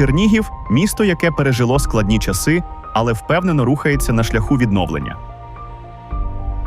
Чернігів місто, яке пережило складні часи, але впевнено рухається на шляху відновлення.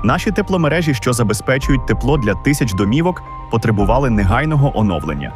Наші тепломережі, що забезпечують тепло для тисяч домівок, потребували негайного оновлення.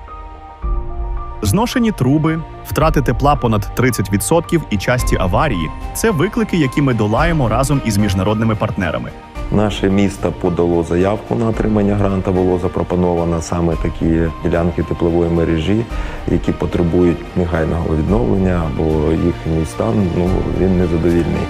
Зношені труби, втрати тепла понад 30% і часті аварії це виклики, які ми долаємо разом із міжнародними партнерами. Наше місто подало заявку на отримання гранта. Було запропоновано саме такі ділянки теплової мережі, які потребують негайного відновлення, бо їхній стан ну він незадовільний.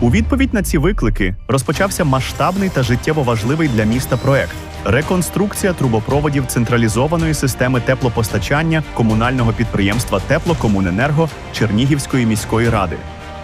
У відповідь на ці виклики розпочався масштабний та життєво важливий для міста проект реконструкція трубопроводів централізованої системи теплопостачання комунального підприємства Теплокомуненерго Чернігівської міської ради.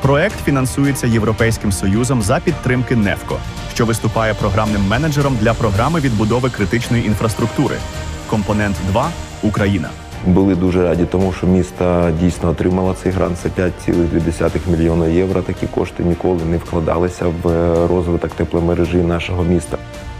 Проект фінансується Європейським союзом за підтримки НЕФКО, що виступає програмним менеджером для програми відбудови критичної інфраструктури. Компонент 2 Україна. Були дуже раді, тому що місто дійсно отримало цей грант. Це 5,2 мільйона євро. Такі кошти ніколи не вкладалися в е, розвиток тепломережі нашого міста.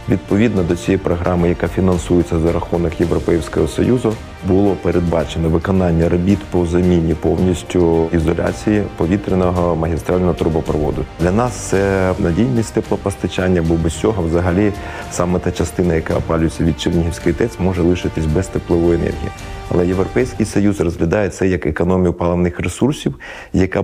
Відповідно до цієї програми, яка фінансується за рахунок Європейського союзу, було передбачено виконання робіт по заміні повністю ізоляції повітряного магістрального трубопроводу. Для нас це надійність теплопостачання, бо без цього взагалі саме та частина, яка опалюється від Чернігівської ТЕЦ, може лишитись без теплової енергії. Але Європейський Союз розглядає це як економію паливних ресурсів, яка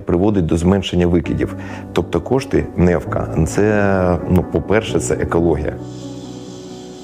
приводить до зменшення викидів. Тобто кошти невка. Це ну, по-перше, це екологія.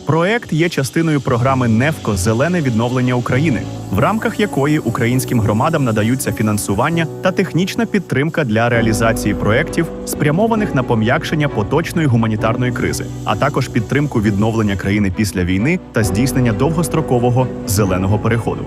Проект є частиною програми НЕФКО Зелене відновлення України, в рамках якої українським громадам надаються фінансування та технічна підтримка для реалізації проєктів, спрямованих на пом'якшення поточної гуманітарної кризи, а також підтримку відновлення країни після війни та здійснення довгострокового зеленого переходу.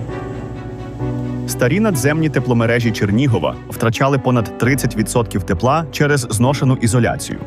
Старі надземні тепломережі Чернігова втрачали понад 30% тепла через зношену ізоляцію.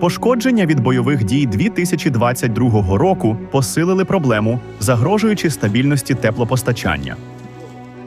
Пошкодження від бойових дій 2022 року посилили проблему, загрожуючи стабільності теплопостачання.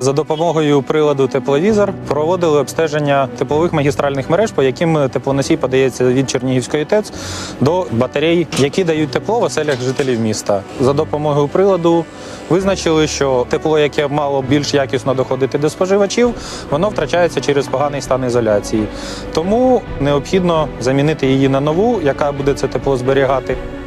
За допомогою приладу тепловізор проводили обстеження теплових магістральних мереж, по яким теплоносій подається від Чернігівської ТЕЦ до батарей, які дають тепло в оселях жителів міста. За допомогою приладу визначили, що тепло, яке мало більш якісно доходити до споживачів, воно втрачається через поганий стан ізоляції. Тому необхідно замінити її на нову, яка буде це тепло зберігати.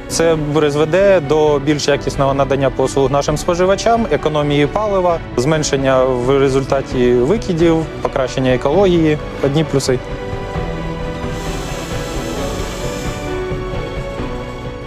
Це призведе до більш якісного надання послуг нашим споживачам, економії палива, зменшення в результаті викидів, покращення екології. Одні плюси.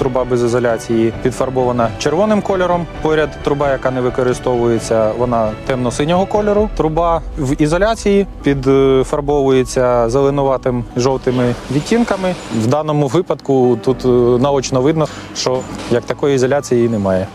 Труба без ізоляції підфарбована червоним кольором. Поряд труба, яка не використовується, вона темно-синього кольору. Труба в ізоляції підфарбовується зеленуватим жовтими відтінками. В даному випадку тут е, наочно видно, що як такої ізоляції немає.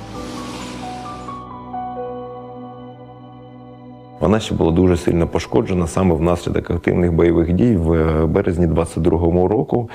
Вона ще була дуже сильно пошкоджена саме внаслідок активних бойових дій в е, березні 22-го року.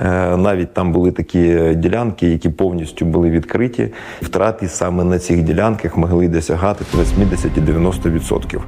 Е, Навіть там були такі ділянки, які повністю були відкриті. Втрати саме на цих ділянках могли досягати 80 і 90%.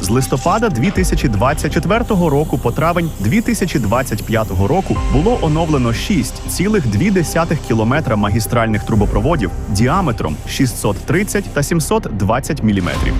З листопада 2024 року по травень 2025 року було оновлено 6,2 кілометра магістральних трубопроводів діаметром 630 та 720 міліметрів.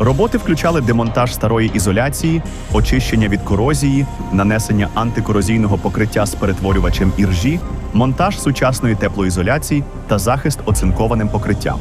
Роботи включали демонтаж старої ізоляції, очищення від корозії, нанесення антикорозійного покриття з перетворювачем іржі, монтаж сучасної теплоізоляції та захист оцинкованим покриттям.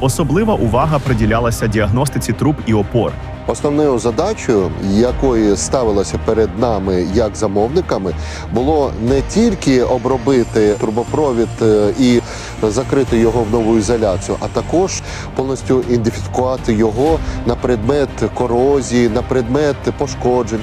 Особлива увага приділялася діагностиці труб і опор. Основною задачею, якої ставилася перед нами як замовниками, було не тільки обробити трубопровід е, і закрити його в нову ізоляцію, а також повністю ідентифікувати його на предмет корозії, на предмет пошкоджень.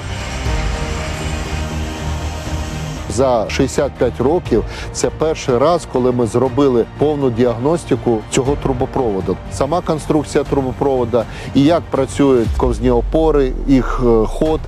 За 65 років це перший раз, коли ми зробили повну діагностику цього трубопроводу. Сама конструкція трубопроводу і як працюють ковзні опори, їх е, ход,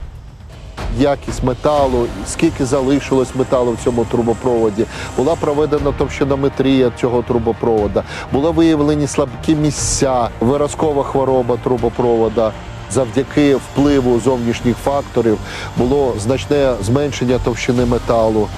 якість металу, скільки залишилось металу в цьому трубопроводі. Була проведена товщинометрія цього трубопроводу, були виявлені слабкі місця, виразкова хвороба трубопровода. Завдяки впливу зовнішніх факторів було значне зменшення товщини металу.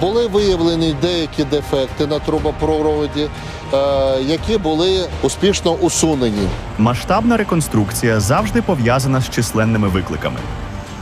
Були виявлені деякі дефекти на трубопроводі, е, які були успішно усунені. Масштабна реконструкція завжди пов'язана з численними викликами.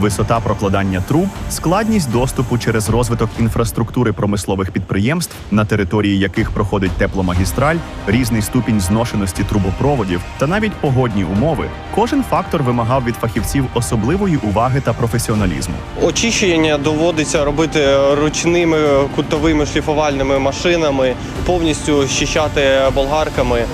Висота прокладання труб, складність доступу через розвиток інфраструктури промислових підприємств, на території яких проходить тепломагістраль, різний ступінь зношеності трубопроводів та навіть погодні умови. Кожен фактор вимагав від фахівців особливої уваги та професіоналізму. Очищення доводиться робити ручними кутовими шліфувальними машинами, повністю щищати болгарками.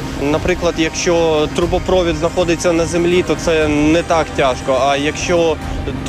Наприклад, якщо трубопровід знаходиться на землі, то це не так тяжко. А якщо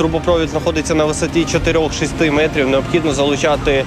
трубопровід знаходиться на висоті 4-6 метрів, необхідно залучати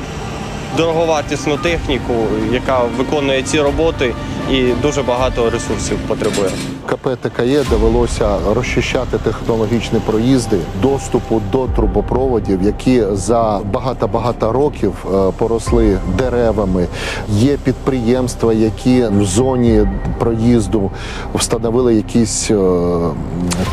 дороговартісну техніку, яка виконує ці роботи, і дуже багато ресурсів потребує. КП ТКЄ довелося розчищати технологічні проїзди доступу до трубопроводів, які за багато-багато років е, поросли деревами. Є підприємства, які в зоні проїзду встановили якісь е,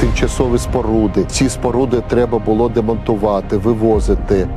тимчасові споруди. Ці споруди треба було демонтувати, вивозити,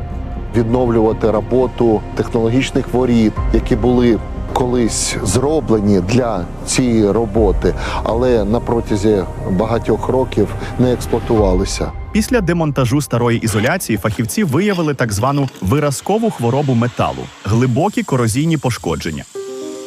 відновлювати роботу технологічних воріт, які були колись зроблені для цієї роботи, але на протязі багатьох років не експлуатувалися. Після демонтажу старої ізоляції фахівці виявили так звану виразкову хворобу металу глибокі корозійні пошкодження.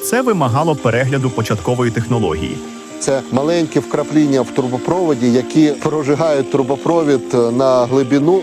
Це вимагало перегляду початкової технології. Це маленькі вкрапління в трубопроводі, які прожигають трубопровід е, на глибину.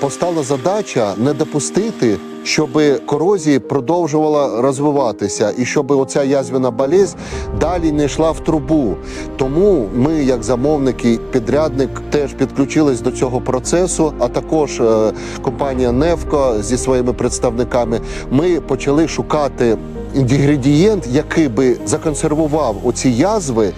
Постала задача не допустити, щоб корозія продовжувала розвиватися, і щоб оця язвіна болезнь далі не йшла в трубу. Тому ми, як замовники, підрядник, теж підключились до цього процесу. А також е, компанія Невко зі своїми представниками. Ми почали шукати інгредієнт, який би законсервував оці язви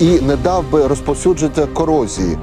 і не дав би розповсюдження корозії.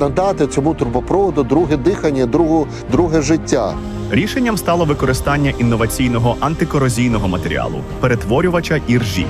Надати цьому трубопроводу друге дихання, другу, друге життя. Рішенням стало використання інноваційного антикорозійного матеріалу перетворювача іржі.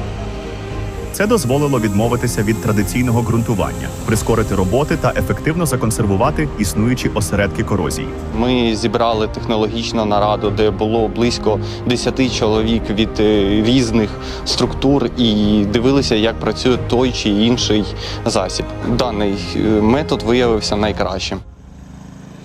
Це дозволило відмовитися від традиційного ґрунтування, прискорити роботи та ефективно законсервувати існуючі осередки корозії. Ми зібрали технологічну нараду, де було близько 10 чоловік від е, різних структур і дивилися, як працює той чи інший засіб. Даний е, метод виявився найкращим.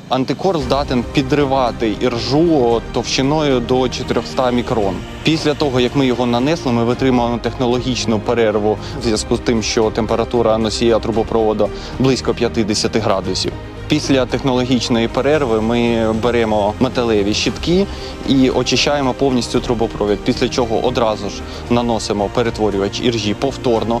Антикор здатен підривати іржу товщиною до 400 мікрон. Після того, як ми його нанесли, ми витримали технологічну перерву в зв'язку з тим, що температура носія трубопроводу близько 50 градусів. Після технологічної перерви ми беремо металеві щітки і очищаємо повністю трубопровід. Після чого одразу ж наносимо перетворювач іржі повторно,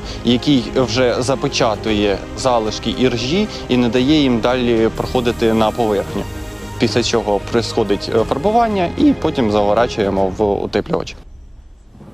який вже запечатує залишки іржі і не дає їм далі проходити на поверхню. Після чого происходить е, фарбування і потім заворачуємо в утеплювач.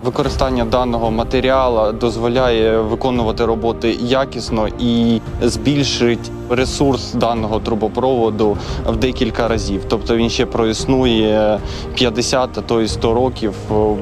Використання даного матеріалу дозволяє виконувати роботи якісно і збільшить ресурс даного трубопроводу в декілька разів. Тобто він ще проіснує 50, а то й 100 років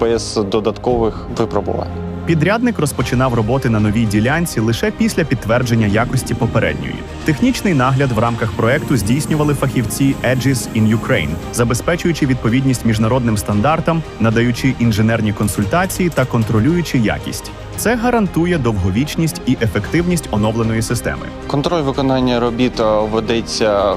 без додаткових випробувань. Підрядник розпочинав роботи на новій ділянці лише після підтвердження якості попередньої. Технічний нагляд в рамках проекту здійснювали фахівці Edges in Ukraine, забезпечуючи відповідність міжнародним стандартам, надаючи інженерні консультації та контролюючи якість. Це гарантує довговічність і ефективність оновленої системи. Контроль виконання робіт е, ведеться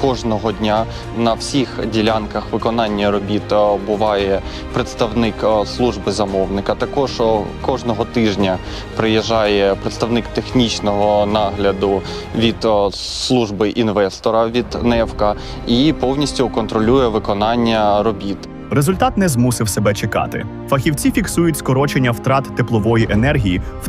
кожного дня. На всіх ділянках виконання робіт е, буває представник е, служби замовника. Також кожного тижня приїжджає представник технічного нагляду від служби інвестора від НЕВКА і повністю контролює виконання робіт. Результат не змусив себе чекати. Фахівці фіксують скорочення втрат теплової енергії в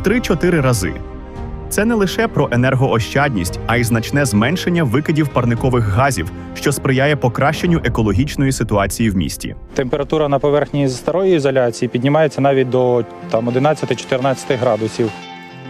3-4 рази. Це не лише про енергоощадність, а й значне зменшення викидів парникових газів, що сприяє покращенню екологічної ситуації в місті. Температура на поверхні старої ізоляції піднімається навіть до там 11-14 градусів.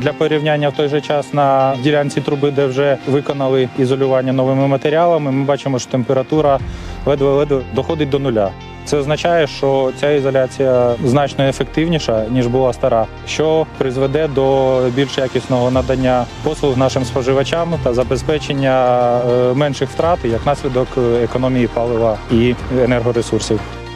Для порівняння в той же час на ділянці труби, де вже виконали ізолювання новими матеріалами, ми бачимо, що температура ледве-ледве доходить до нуля. Це означає, що ця ізоляція значно ефективніша ніж була стара, що призведе до більш якісного надання послуг нашим споживачам та забезпечення е, менших втрат як наслідок економії палива і енергоресурсів.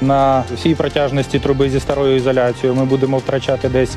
На всій протяжності труби зі старою ізоляцією ми будемо втрачати десь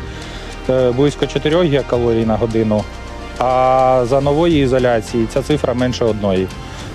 е, близько 4 гігакалорій на годину, а за нової ізоляції ця цифра менше одної.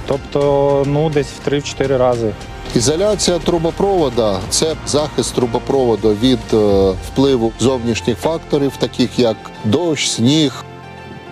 Тобто, ну, десь в 3-4 рази. Ізоляція трубопровода це захист трубопроводу від е, впливу зовнішніх факторів, таких як дощ, сніг,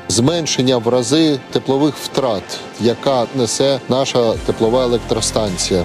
зменшення в рази теплових втрат, яка несе наша теплова електростанція.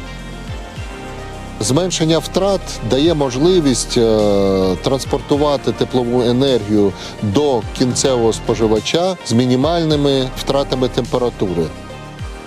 Зменшення втрат дає можливість е, транспортувати теплову енергію до кінцевого споживача з мінімальними втратами температури.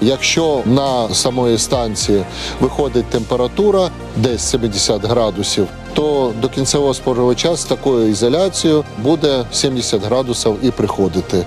Якщо на самої станції виходить температура десь 70 градусів, то до кінцевого споживача з такою ізоляцією буде 70 градусів і приходити.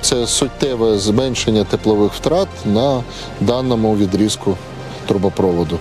Це суттєве зменшення теплових втрат на даному відрізку трубопроводу.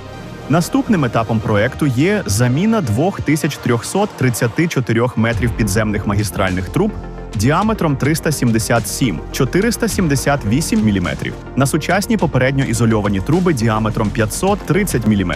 Наступним етапом проекту є заміна 2334 метрів підземних магістральних труб діаметром 377 478 мм на сучасні попередньо ізольовані труби діаметром 530 мм.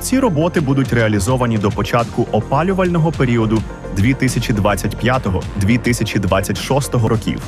Ці роботи будуть реалізовані до початку опалювального періоду 2025-2026 років.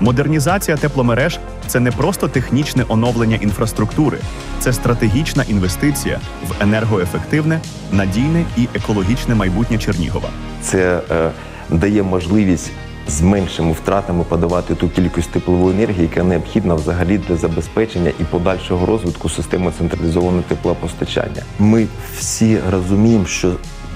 Модернізація тепломереж це не просто технічне оновлення інфраструктури, це стратегічна інвестиція в енергоефективне, надійне і екологічне майбутнє Чернігова. Це е, дає можливість з меншими втратами подавати ту кількість теплової енергії, яка необхідна взагалі для забезпечення і подальшого розвитку системи централізованого теплопостачання. Ми всі розуміємо, що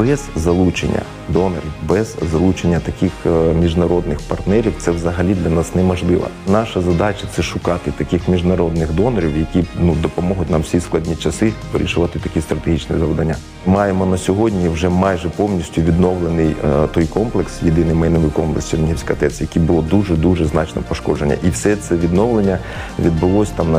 без залучення донорів, без залучення таких е, міжнародних партнерів, це взагалі для нас неможливо. Наша задача це шукати таких міжнародних донорів, які ну допоможуть нам всі складні часи вирішувати такі стратегічні завдання. Маємо на сьогодні вже майже повністю відновлений е, той комплекс, єдиний майновий комплекс Чернігівська ТЕЦ, який було дуже дуже значно пошкодження, і все це відновлення відбулось там на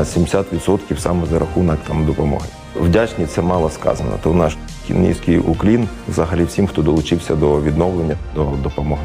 70% саме за рахунок там допомоги. Вдячні це мало сказано. То наш низький уклін взагалі всім, хто долучився до відновлення до допомоги.